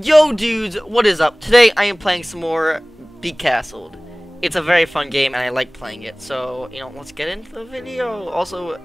Yo dudes, what is up? Today I am playing some more Becastled. It's a very fun game and I like playing it, so, you know, let's get into the video. Also,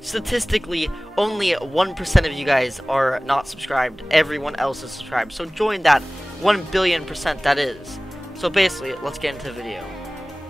statistically, only 1% of you guys are not subscribed. Everyone else is subscribed, so join that 1 billion percent that is. So basically, let's get into the video.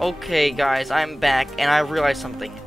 Okay guys, I'm back and I realized something.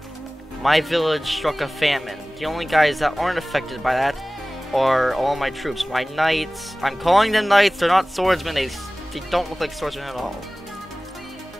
My village struck a famine. The only guys that aren't affected by that are all my troops. My knights. I'm calling them knights. They're not swordsmen. They, they don't look like swordsmen at all.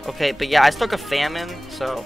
Okay, but yeah, I struck a famine, so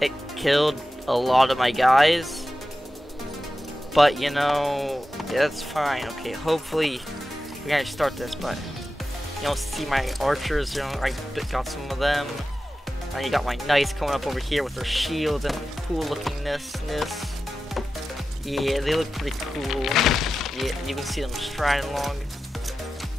it killed a lot of my guys. But, you know, yeah, that's fine. Okay, hopefully we gotta start this, but you know, see my archers, you know, I got some of them. And you got my knights coming up over here with their shields and cool lookingness. Yeah, they look pretty cool. Yeah, you can see them striding along.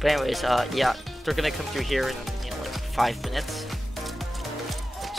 But anyways, uh, yeah, they're gonna come through here in, you know, like five minutes.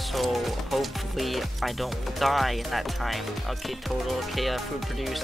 So, hopefully I don't die in that time. Okay, total, okay, uh, food produced,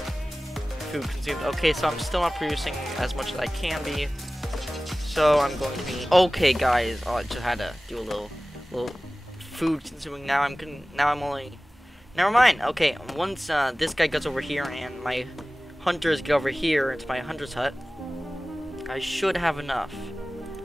food consumed. Okay, so I'm still not producing as much as I can be. So, I'm going to be, okay guys, oh, I just had to do a little, little food consuming. Now I'm, now I'm only Never mind. Okay, once uh, this guy gets over here and my hunters get over here into my hunter's hut, I should have enough.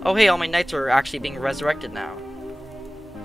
Oh, hey, all my knights are actually being resurrected now.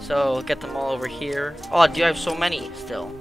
So, get them all over here. Oh, do I have so many still?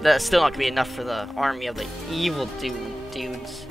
That's still not to be enough for the army of the evil dude dudes.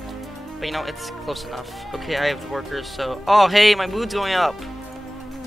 But, you know, it's close enough. Okay, I have workers, so... Oh, hey, my mood's going up.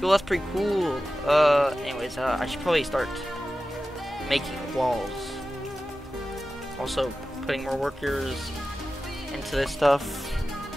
Yo, that's pretty cool. Uh, anyways, uh, I should probably start making walls. Also, putting more workers into this stuff.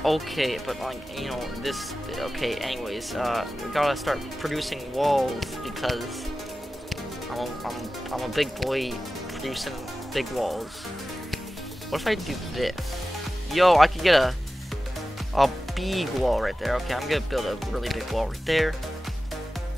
Okay, but like, you know, this, okay, anyways, uh, we gotta start producing walls because I'm a, I'm, I'm a big boy producing big walls. What if I do this? Yo, I could get a, a big wall right there. Okay, I'm gonna build a really big wall right there.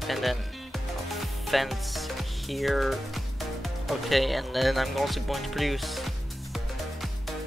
And then a fence here Okay, and then I'm also going to produce...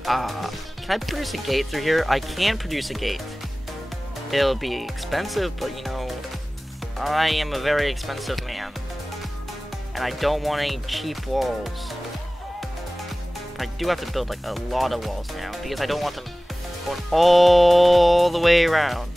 Uh, can I produce a gate through here? I can produce a gate. It'll be expensive, but you know, I am a very expensive man. And I don't want any cheap walls. I do have to build like a lot of walls now, because I don't want them going all the way around.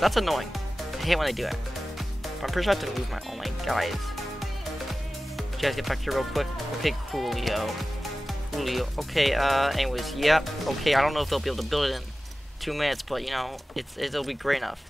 That's annoying. I hate when they do it. But I'm pretty sure I have to move my all my guys guys get back here real quick? Okay, coolio. Coolio. Okay, uh, anyways, yep. Yeah, okay, I don't know if they'll be able to build it in two minutes, but, you know, it's, it'll be great enough.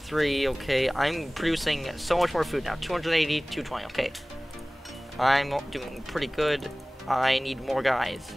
Three, okay. I'm producing so much more food now. 280, 220, okay. I'm doing pretty good. I need more guys.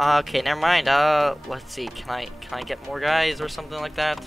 Okay, never mind. Uh, let's see. Can I can I get more guys or something like that?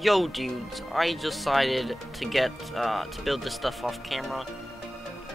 Yo, dudes, I decided to get uh, to build this stuff off camera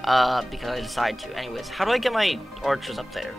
uh, because I decided to. Anyways, how do I get my archers up there?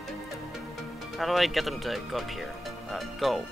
How do I get them to go up here? Uh, go.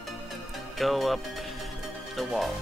Go up the wall.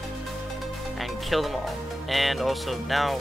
And kill them all. And also, now...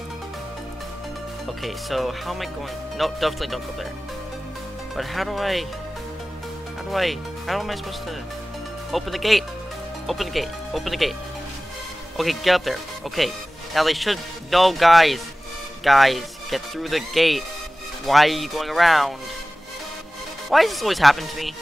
Okay, so how am I going... No, definitely don't go there. But how do I... How do I... How am I supposed to... Open the gate! Open the gate! Open the gate! Okay, get up there. Okay. Now they should... No, guys! Guys, Get through the gate. Why are you going around? Why does this always happen to me?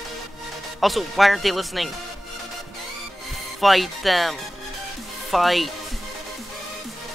Also, why aren't they listening? Fight them. Fight.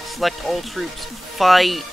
Select all troops. Fight.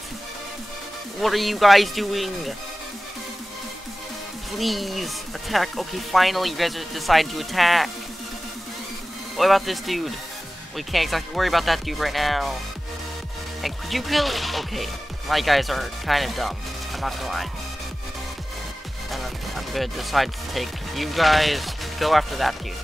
What are you guys doing? Please, attack. Okay, finally, you guys decided to attack. What about this dude? We can't exactly worry about that dude right now. And could you kill? Okay, my guys are kind of dumb. I'm not gonna lie. And I'm, I'm gonna decide to take you guys. Go after that dude.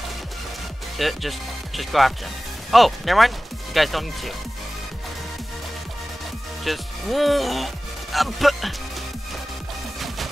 Just, just go after him. Oh, never mind. You guys don't need to. Just.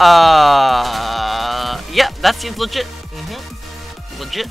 Uh, yeah, that seems legit. Mm-hmm. Legit.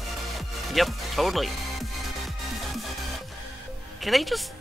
Yep, totally. Can they just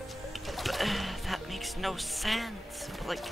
makes no sense. But like,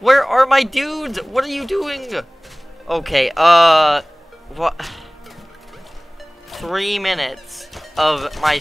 where are my dudes? What are you doing? Okay, uh, what? three minutes of my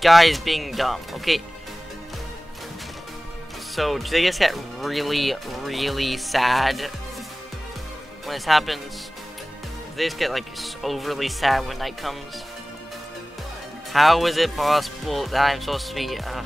guys being dumb. Okay. So, do they just get really, really sad when this happens? Do they just get, like, overly sad when night comes? How is it possible that I'm supposed to be, uh...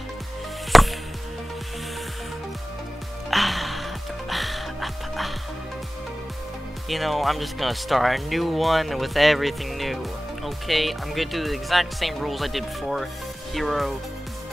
You know, I'm just gonna start a new one with everything new. Okay, I'm gonna do the exact same rules I did before. Hero,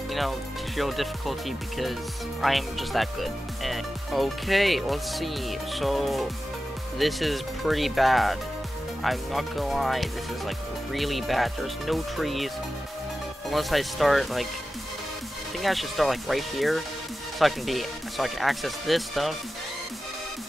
you know, zero difficulty because I am just that good. Eh. Okay, let's see. So, this is pretty bad. I'm not gonna lie, this is like really bad. There's no trees. Unless I start like, I think I should start like right here. So I can be, so I can access this stuff.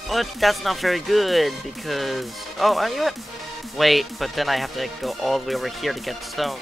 But that's not very good because... Oh, are you it! Wait, but then I have to go all the way over here to get stone.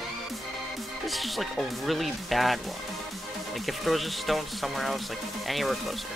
This is just like a really bad one. Like if there was just stone somewhere else, like anywhere closer.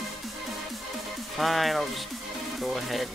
Fine, I'll just go ahead.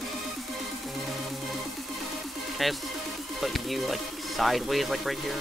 Mm, can I just put you like sideways, like right here?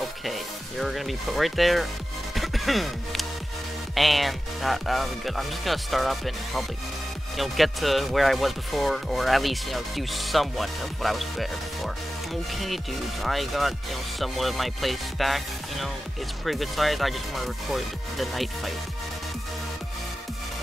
Okay, you're gonna be put right there. and that, that'll be good. I'm just gonna start up and probably you know, get to where I was before, or at least, you know, do somewhat of what I was before. Okay, dudes, I got, you know, somewhat of my place back. You know, it's pretty good size. I just want to record the night fight.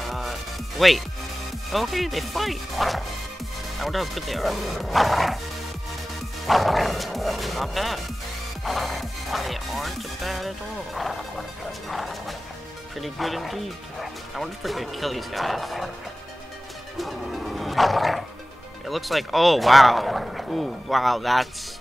Uh, wait. Okay, they fight. I wonder how good they are. Not bad. They aren't bad at all. Pretty good indeed. I wonder if we could kill these guys. It looks like, oh wow. Ooh, wow, that's,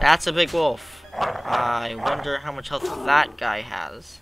that's a big wolf. I wonder how much health that guy has.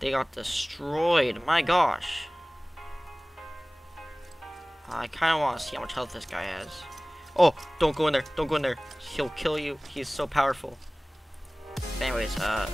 They got destroyed, my gosh. I kind of want to see how much health this guy has. Oh, don't go in there, don't go in there. He'll kill you, he's so powerful. Anyways, uh,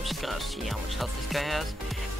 I'm just gonna see how much health this guy has.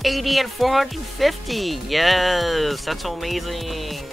80 and 450! Yes, that's amazing!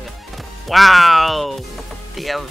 Wow! They have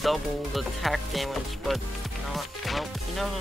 double the attack damage, but what? Well, you know,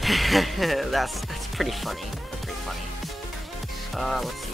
that's that's pretty funny. That's pretty funny. Uh, let's see.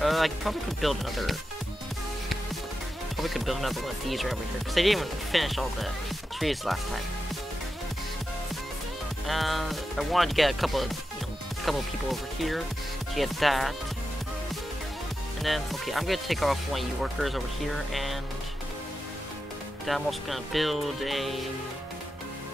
Uh, I probably could build another. Probably could build another one of these right over here because I didn't even finish all the trees last time. Uh, I wanted to get a couple of, you know, a couple of people over here to get that. And then, okay, I'm gonna take off one of you workers over here, and then I'm also gonna build a,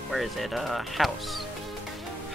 where is it, uh, house.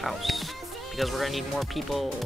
House. Because we're gonna need more people.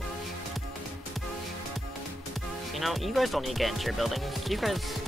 You know, you guys don't need to get into your buildings. You guys,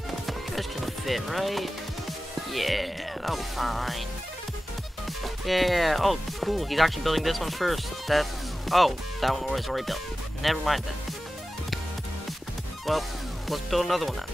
you guys can fit, right? Yeah, that'll be fine. Yeah, oh, cool. He's actually building this one first. That's... Oh, that one was already built. Never mind then. Well, let's build another one then.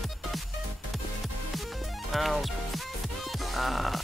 Uh, uh,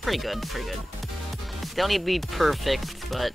pretty good, pretty good. They don't need to be perfect, but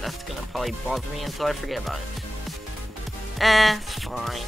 that's gonna probably bother me until I forget about it. Eh, it's fine.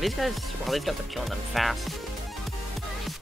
These guys, well, these guys are killing them fast.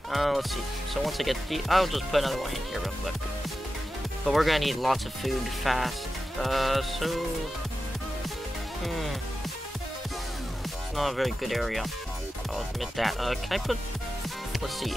Uh, let's see. So once I get the, I'll just put another one in here real quick. But we're gonna need lots of food fast. Uh, so... Hmm. It's not a very good area. I'll admit that. Uh, can I put... Let's see.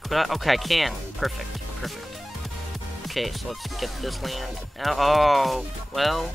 Could I? Okay, I can. Perfect. Perfect. Okay, so let's get this land. Oh, well...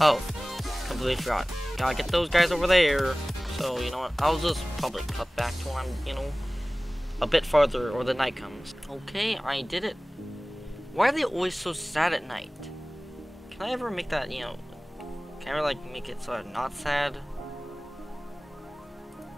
Oh. Completely forgot. Gotta get those guys over there. So, you know what? I'll just probably cut back to when I'm, you know, a bit farther or the night comes. Okay, I did it. Why are they always so sad at night? Can I ever make that, you know, can I ever, like, make it sort of not sad?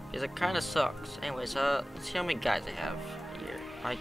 Because it kind of sucks. Anyways, uh, let's see how many guys I have here. Like,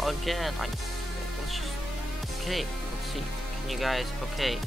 again, I, let's just, okay, let's see. Can you guys, okay.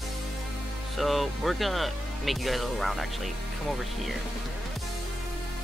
So, we're gonna make you guys all around, actually. Come over here.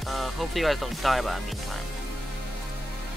Uh, hopefully you guys don't die by the meantime.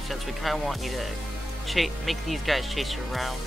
Since we kind of want you to make these guys chase you around,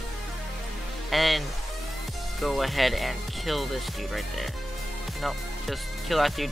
and go ahead and kill this dude right there. No, just kill that dude.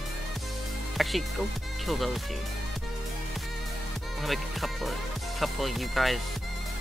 Actually, go kill those dudes. I'm gonna make a couple of, couple of you guys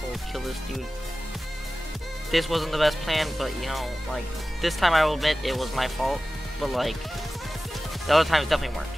will kill this dude. This wasn't the best plan, but you know, like, this time I will admit it was my fault, but like, the other times definitely weren't.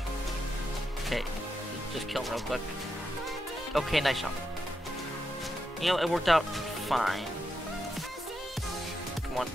Okay, just kill him real quick. Okay, nice shot. You know, it worked out fine. Come on.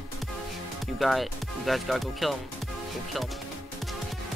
You guys, you guys gotta go kill him. Go kill him.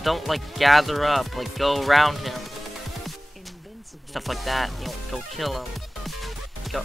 Don't, like, gather up. Like, go around him. Stuff like that. You know, go kill him. Go.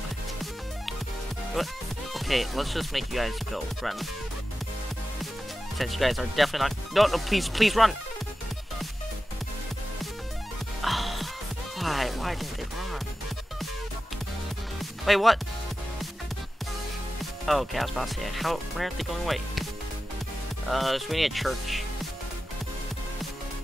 Okay, let's just make you guys go. Run. Since you guys are definitely not- No, no, please, please run! Why? Didn't they run? Wait, what? Oh, okay, I was about to say, how, where are they going? Wait. Uh, so we need a church.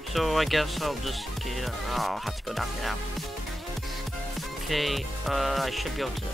So I guess I'll just get, uh, oh, I'll have to go down here now. Okay, uh, I should be able to,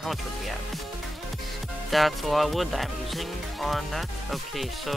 how much wood do we have? That's a lot of wood that I'm using on that. Okay, so,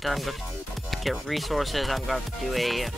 then I'm going to get resources, I'm going to do a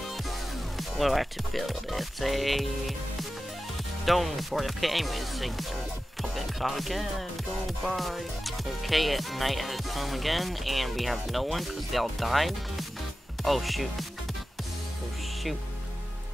what do I have to build? It's a stone fort. Okay, anyways, a probably cut off again. Go by. Okay, at night has come again, and we have no one because they all died. Oh shoot. Oh shoot.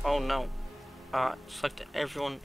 Oh no. Uh, select everyone.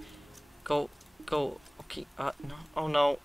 Go, go. Okay. Uh, no. Oh no.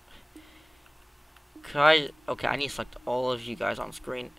Could I? Okay, I need to select all of you guys on screen.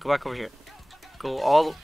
Go back over here. Go all.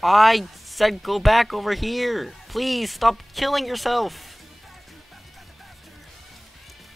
I said go back over here. Please stop killing yourself.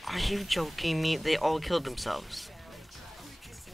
Are you joking me? They all killed themselves.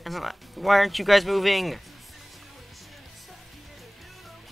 And then, why aren't you guys moving?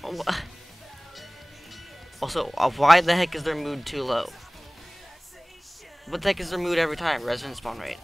Also, uh, why the heck is their mood too low? What the heck is their mood every time? Resident spawn rate.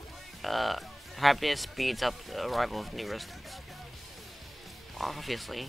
Uh, happiness speeds up the arrival of new residents. Obviously.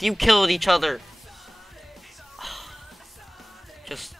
You killed each other. Just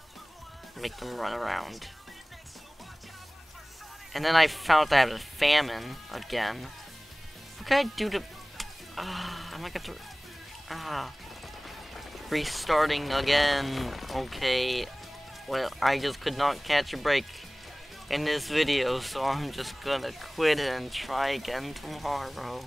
make them run around. And then I found out I have a famine again. What can I do to... Ah, uh, I might have to... Ah. Restarting again. Okay. Well, I just could not catch a break in this video, so I'm just gonna quit and try again tomorrow.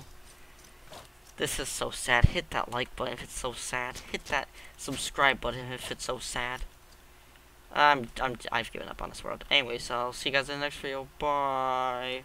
This is so sad. Hit that like button if it's so sad. Hit that subscribe button if it's so sad. I'm, I'm, I've given up on this world. Anyways, I'll see you guys in the next video. Bye.